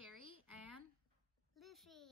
Carrie and Lucy.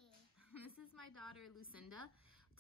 this is my daughter Lucinda.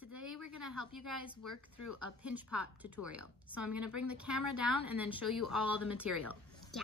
Today we're going to help you guys work through a pinch pot tutorial. So I'm going to bring the camera down and then show you all the material. Yeah.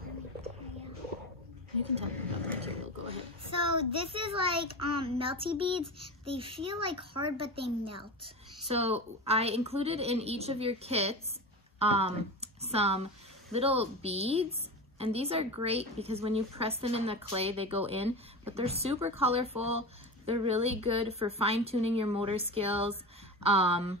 You can tell me about the material, go ahead. So this is like um, melty beads. They feel like hard, but they melt. So I included in each of your kits um, some little beads and these are great because when you press them in the clay they go in but they're super colorful. They're really good for fine-tuning your motor skills. Um,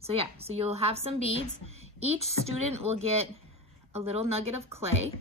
so yeah so you'll have some beads. Each student will get a little nugget of clay.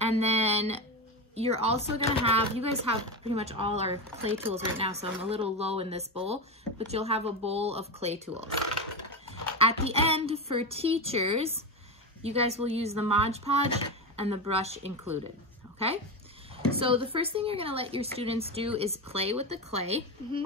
And then you're also gonna have, you guys have pretty much all our clay tools right now, so I'm a little low in this bowl, but you'll have a bowl of clay tools. At the end, for teachers, you guys will use the Mod Podge and the brush included, okay? So the first thing you're gonna let your students do is play with the clay. Mm -hmm.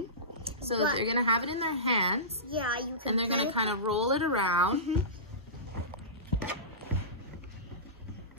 So what? they're gonna have it in their hands. Yeah, you can And they're gonna kind of roll it around. Mm -hmm.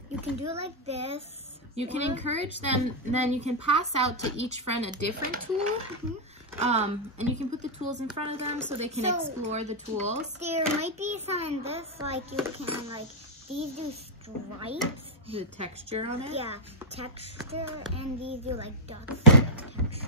You can do it like this. You can encourage them, then you can pass out to each friend a different tool. Mm -hmm. Um, and you can put the tools in front of them so they can so, explore the tools. There might be some in this, like you can, like, these do stripes. The texture on it? Yeah, texture, and these do, like, dots texture.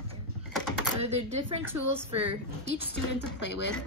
So they're different tools for each student to play with.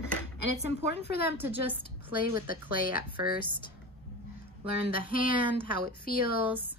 And it's important for them to just play with the clay at first. Learn the hand, how it feels.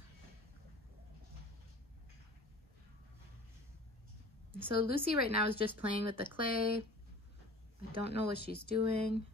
So Lucy right now is just playing with the clay. I don't know what she's doing.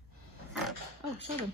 Oh, show them.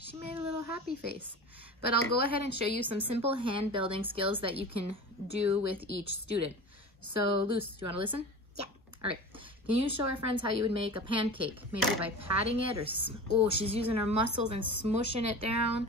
She made a little happy face. But I'll go ahead and show you some simple hand building skills that you can do with each student. So Luce, do you want to listen? Yeah. All right. Can you show our friends how you would make a pancake? Maybe by patting it or, oh, she's using her muscles and smushing it down.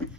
And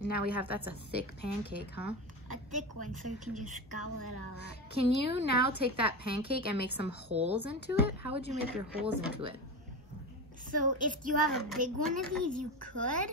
now we have, that's a thick pancake, huh? Thick one so you can just scour it all up. Can you now take that pancake and make some holes into it? How would you make your holes into it? So if you have a big one of these, you could,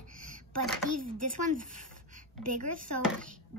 but these this one's bigger, so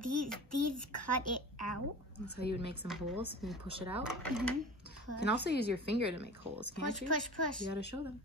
these these cut it out. That's how you would make some holes. Can you push it out? Mm -hmm. You can also use your finger to make holes, can't push, you? Push, push, push. You gotta show them.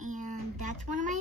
And that's one of my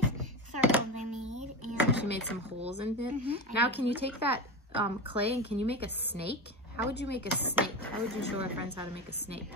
circles I made. And she made some holes in it. Mm -hmm. Now, can you take that um, clay and can you make a snake? How would you make a snake? How would you show our friends how to make a snake?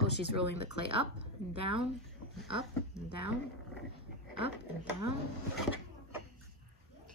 Oh, she's rolling the clay up and down, and up and down, up and down.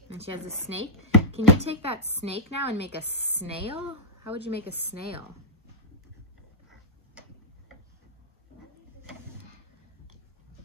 And she has a snake. Can you take that snake now and make a snail? How would you make a snail?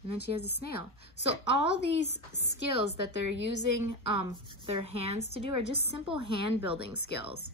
And then she has a snail. So all these skills that they're using um, their hands to do are just simple hand building skills.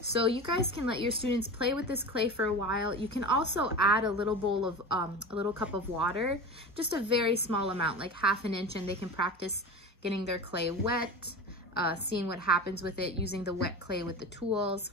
So you guys can let your students play with this clay for a while. You can also add a little bowl of, um, a little cup of water, just a very small amount, like half an inch, and they can practice getting their clay wet, uh, seeing what happens with it, using the wet clay with the tools.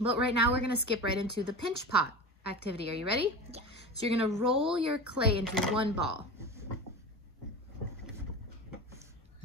But right now we're gonna skip right into the pinch pot activity. Are you ready? Yeah. So you're gonna roll your clay into one ball.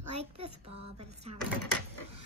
Like this ball, but it's not really.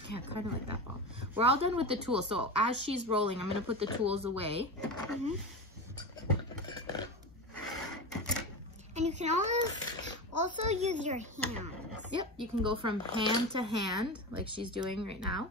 Yeah, kind of like that ball. We're all done with the tools. So as she's rolling, I'm gonna put the tools away. Mm -hmm. And you can always also use your hands. Yep, you can go from hand to hand, like she's doing right now.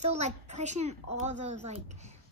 So like pushing all those like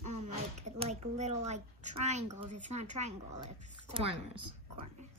um, like like little like triangles. It's not a triangle. It's corners. Corners.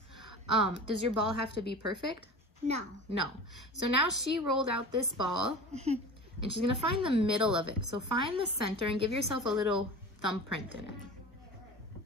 Um, does your ball have to be perfect? No. No. So now she rolled out this ball and she's gonna find the middle of it. So find the center and give yourself a little thumbprint in it.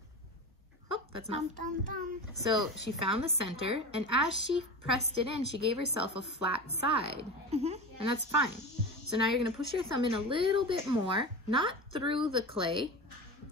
Oh, that's not. Thumb, thumb, thumb. So she found the center and as she pressed it in, she gave herself a flat side. Mm -hmm. And that's fine. So now you're gonna push your thumb in a little bit more, not through the clay,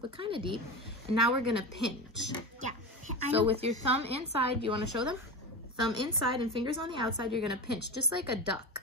but kind of deep. And now we're gonna pinch. Yeah. so with your thumb inside, do you wanna show them? Thumb inside and fingers on the outside, you're gonna pinch, just like a duck.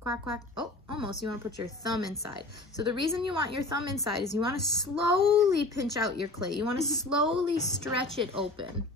Quack, quack. Oh, almost. You wanna put your thumb inside. So the reason you want your thumb inside is you wanna slowly pinch out your clay. You wanna mm-hmm. slowly stretch it open.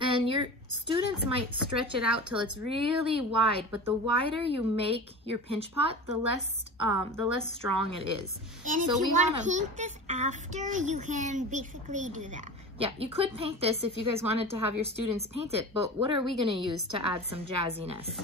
And your students might stretch it out till it's really wide, but the wider you make your pinch pot, the less um, the less strong it is. And So if you want wanna- paint this after, you can basically do that. Yeah, you could paint this if you guys wanted to have your students paint it, but what are we gonna use to add some jazziness?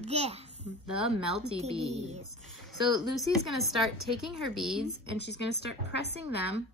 This. The melty beads. So Lucy's gonna start taking her beads and she's gonna start pressing them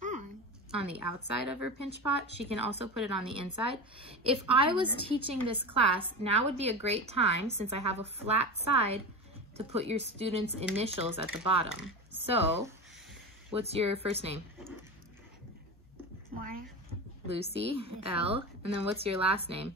On. On the outside of her pinch pot. She can also put it on the inside. If I was teaching this class, now would be a great time, since I have a flat side, to put your students' initials at the bottom. So, what's your first name? More. Lucy, L. And then what's your last name?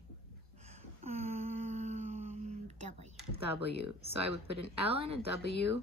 Um, W. W. So I would put an L and a W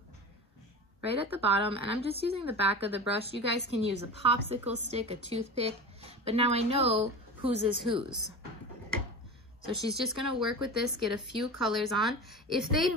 right at the bottom. And I'm just using the back of the brush. You guys can use a popsicle stick, a toothpick. But now I know whose is whose. So she's just gonna work with this, get a few colors on. If they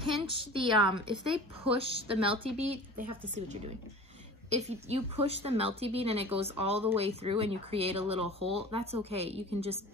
pinch the, um, if they push the melty bead, they have to see what you're doing. If you, push the melty bead and it goes all the way through and you create a little hole, that's okay. You can just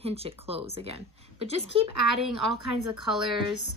pinch it close again. But just keep adding all kinds of colors.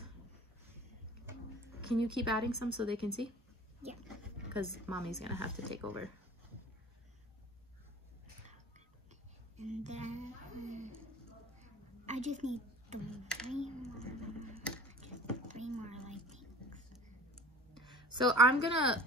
Can you keep adding some so they can see? Yeah. Because mommy's gonna have to take over. And then um, I just need three more. Three more. So I'm gonna,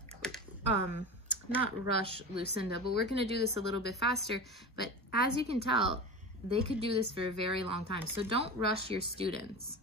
um, not rush Lucinda, but we're gonna do this a little bit faster. But as you can tell, they could do this for a very long time. So don't rush your students.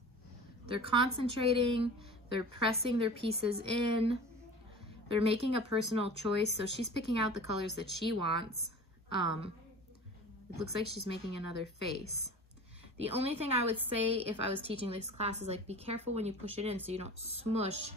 They're concentrating, they're pressing their pieces in, they're making a personal choice. So she's picking out the colors that she wants. Um, it looks like she's making another face. The only thing I would say if I was teaching this class is like, be careful when you push it in so you don't smush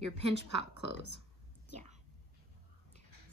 your pinch pot Yeah.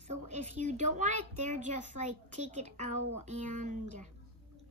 So if you don't want it there, just like take it out and yeah.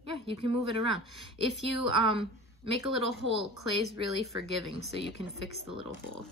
Yeah, you can move it around. If you um, make a little hole, clay's really forgiving, so you can fix the little hole.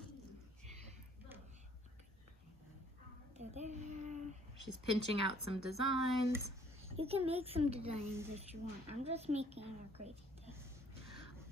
She's pinching out some designs. You can make some designs if you want. I'm just making a crazy thing.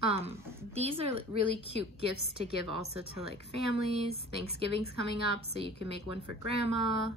Um, these are really cute gifts to give also to like families. Thanksgiving's coming up, so you can make one for grandma.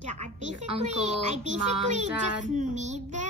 Yeah, I basically uncle, I basically mom, just made this.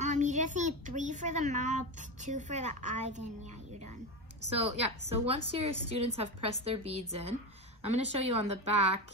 Um, you just need three for the mouth, two for the eyes, and yeah, you're done. So yeah, so once your students have pressed their beads in, I'm gonna show you on the back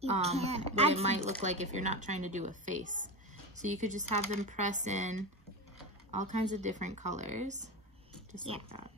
You um, what it actually- might look like if you're not trying to do a face. So you could just have them press in all kinds of different colors, just like that.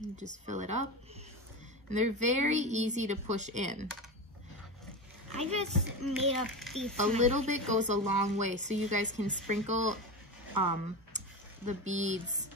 And just fill it up. And they're very easy to push in. I just made up these. A little bit goes a long way, so you guys can sprinkle um, the beads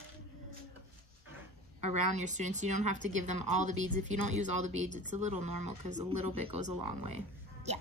around your students. You don't have to give them all the beads. If you don't use all the beads, it's a little normal because a little bit goes a long way. Yeah.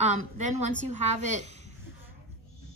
Um, then once you have it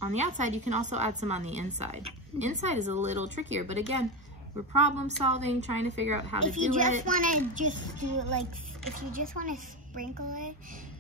on the outside, you can also add some on the inside. Inside is a little trickier, but again, we're problem solving, trying to figure out how If to do it. If you just want to just do it like, if you just want to sprinkle it,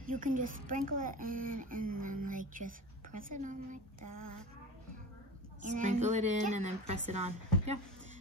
you can just sprinkle it in and then like just press it on like that. And Sprinkle then, it in yeah. and then press it on. Yeah,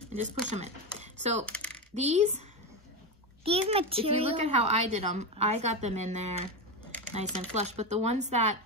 and just push them in. So these These materials. if you look at how I did them, I got them in there nice and flush. But the ones that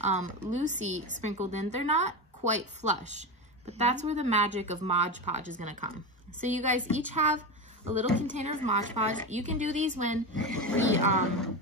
um, Lucy sprinkled in, they're not quite flush. But that's where the magic of Mod Podge is going to come. So you guys each have a little container of Mod Podge. You can do these when the um,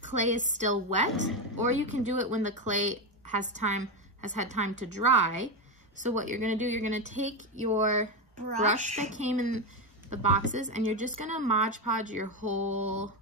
clay is still wet, or you can do it when the clay has time has had time to dry. So what you're going to do, you're going to take your brush. brush. that came in the boxes and you're just gonna Mod Podge your whole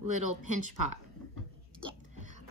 little pinch pot. Yeah.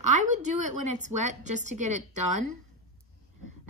I would do it when it's wet just to get it done.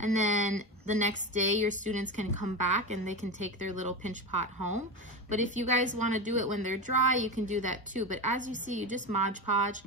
And then the next day your students can come back and they can take their little pinch pot home. But if you guys want to do it when they're dry, you can do that too. But as you see, you just Mod Podge.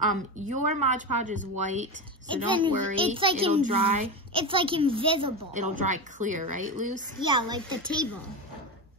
Um, your Mod Podge is white, so It's don't worry. it's like It'll dry. It's like invisible. It'll dry clear, right, Luce? yeah, like the table.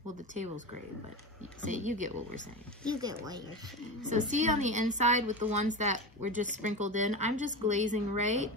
Well, the table's gray, but say you get what we're saying. You get what you're saying. So see on the inside with the ones that were just sprinkled in, I'm just glazing right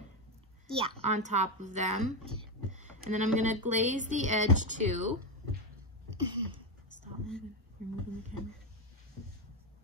Yeah. on top of them. And then I'm gonna glaze the edge too. Stop moving. You're moving the camera.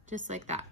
Just like that.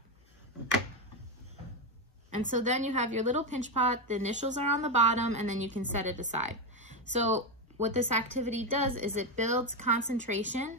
And so then you have your little pinch pot, the initials are on the bottom, and then you can set it aside. So what this activity does is it builds concentration.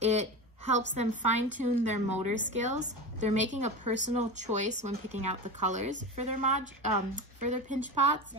It helps them fine tune their motor skills. They're making a personal choice when picking out the colors for their mod, um, for their pinch pots.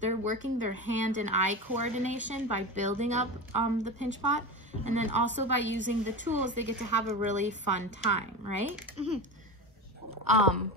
They're working their hand and eye coordination by building up um, the pinch pot. And then also by using the tools, they get to have a really fun time, right? Mhm. Um,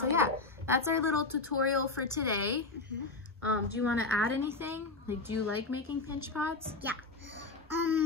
so yeah, that's our little tutorial for today. Mhm. Um, do you want to add anything? Like, do you like making pinch pots? Yeah.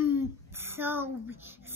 Um. So,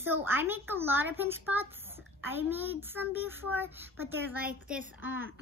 so I make a lot of pinch pots. I made some before, but there's like this um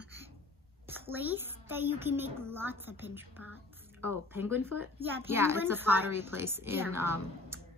place that you can make lots of pinch pots. Oh, penguin foot? Yeah. Yeah, it's a foot. pottery place in Yeah. um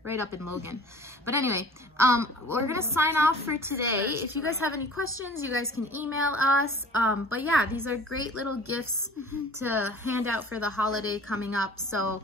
right up in Logan. But anyway, um we're gonna sign off for today. If you guys have any questions, you guys can email us. Um, but yeah, these are great little gifts to hand out for the holiday coming up. So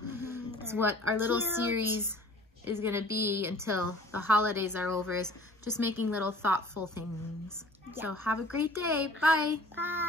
it's what our little Cute. series is gonna be until the holidays are over is just making little thoughtful things. So have a great day. Bye. Bye.